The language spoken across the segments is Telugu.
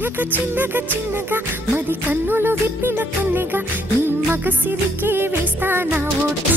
చిన్నగా చిన్నగా చిన్నగా మది కన్నులు విప్పిన కన్నెగా నీ మగ సిరికే వేస్తా నా ఓటు?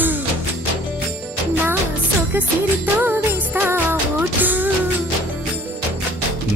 నా సొగ సిరితో వేస్తా ఓటు?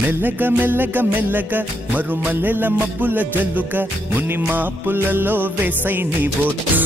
మెల్లగా మెల్లగా మెల్లగా మరుమల్లెల మబ్బుల జల్లుగా ముని మాపులలో వేసై నీ ఓటు.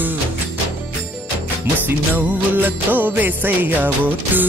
ముసి నవ్వులతో వేసయ్యా ఓటు.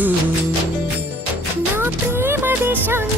నా ప్రేమ దేశాన్ని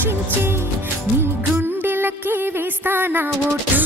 రక్షించే నీ గుండెలకే వేస్తా నా ఓటు?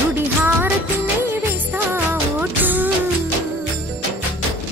గుడి హారతినే వేస్తా ఓటు?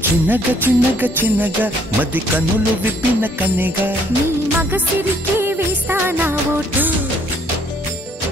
చిన్నగా చిన్నగా చిన్నగా మది కన్నులు విప్పిన కన్నెగా. నీ మగ సిరికే వేస్తా నా ఓటు?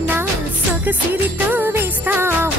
నా సొగ సిరితో వేస్తా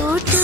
ఓటు?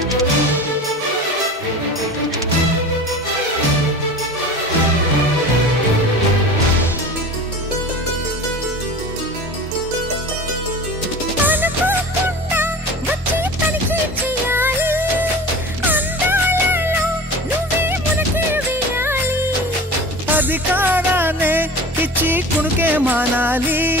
అధికారాన్నే ఇచ్చి కునుకే మానాలి.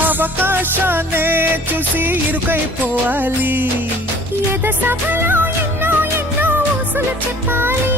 అవకాశాన్నే చూసి ఇరుకైపోవాలి. ఎద సభలో ఎన్నో ఎన్నో ఊసులు చెప్పాలి.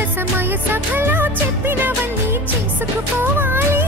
రసమయ సభలో చెప్పినవన్నీ చేసుకుపోవాలి.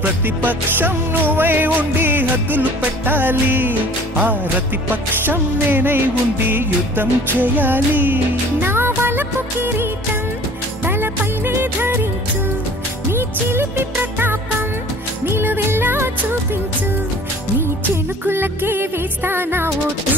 ప్రతిపక్షం నువ్వై ఉండి హద్దులు పెట్టాలి. ఆ ప్రతిపక్షం నేనై ఉండి యుద్ధం చేయాలి. నా వలపు కిరీటం తలపైనే ధరించు. నీ చిలిపి ప్రతాపం నిలువెల్లా చూపించు. నీ చెనుకులకే వేస్తా నా ఓటు.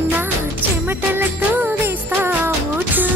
నా చెమటలతో వేస్తా ఓటు.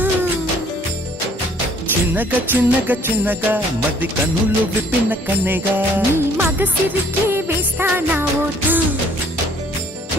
చిన్నగా చిన్నగా చిన్నగా మది కన్నులు విప్పిన కన్నెగా. నీ మగ సిరికే వేస్తా నా ఓటు.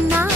నా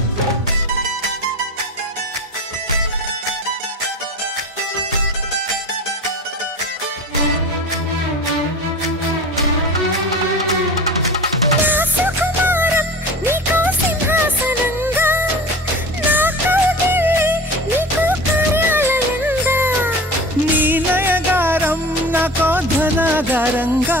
నాకో ధనాగారంగా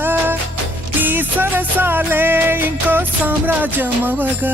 ఈ సరసాలే ఇంకో సామ్రాజ్యం అవగా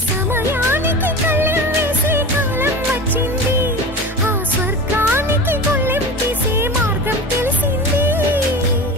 సమయానికి కళ్ళెం వేసే కాలం వచ్చింది. ఆ స్వర్గానికి గొల్లెం తీసే మార్గం తెలిసింది.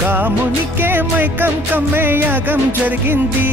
కామునికే మైకం కమ్మే యాగం జరిగింది.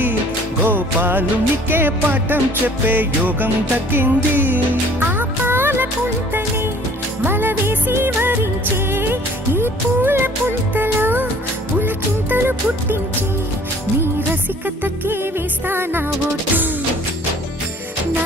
గోపాలునికే పాఠం చెప్పే యోగం దక్కింది ఆ పాల పుంతని వేసి వరించే ఈ పూల పుంతలో పులకింతలు పుట్టించి నీ రసికతకే వేస్తా నా ఓటు నా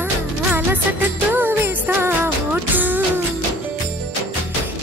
అలసటతో వేస్తా ఓటు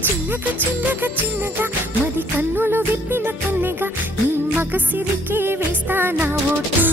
చిన్నగా చిన్నగా చిన్నగా మది కన్నులు విప్పిన కన్నెగా నీ మగ సిరికే వేస్తా నా ఓటు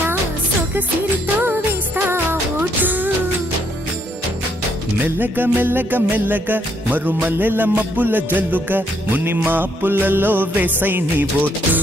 నా సొగ మెల్లగ మెల్లగ మెల్లగ మరుమల్లెల మబ్బుల జల్లుక ముని మాపులలో వేసై నీ ఓటు.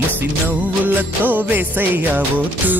ముసి నవ్వులతో వేసయ్యా ఓటు